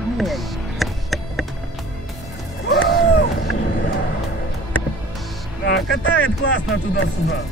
огней. Катает классно туда-сюда.